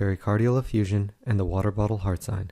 pericardial effusion, and the water bottle heart sign.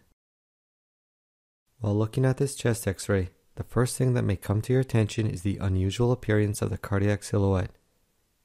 While looking at this chest x ray, the first thing that may come to your attention is the unusual appearance of the cardiac silhouette.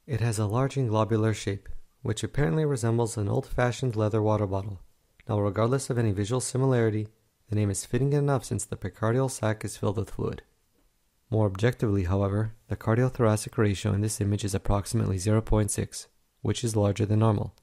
It has a large and globular shape, which apparently resembles an old fashioned leather water bottle. Now, regardless of any visual similarity, the name is fitting enough since the pericardial sac is filled with fluid. More objectively, however, the cardiothoracic ratio in this image is approximately 0.6, which is larger than normal.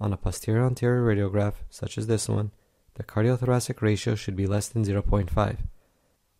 On a posterior anterior radiograph, such as this one, the cardiothoracic ratio should be less than 0.5.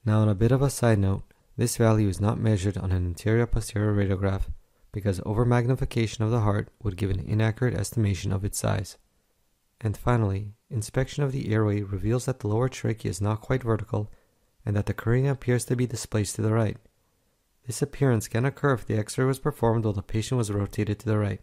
Now, on a bit of a side note, this value is not measured on an anterior posterior radiograph because overmagnification of the heart would give an inaccurate estimation of its size. And finally, inspection of the airway reveals that the lower trachea is not quite vertical and that the carina appears to be displaced to the right. This appearance can occur if the x ray was performed while the patient was rotated to the right.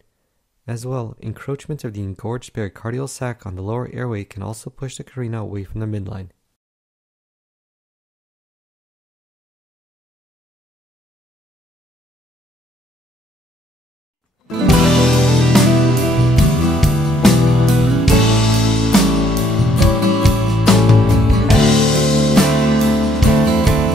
As well, encroachment of the engorged pericardial sac on the lower airway can also push the carina away from the midline.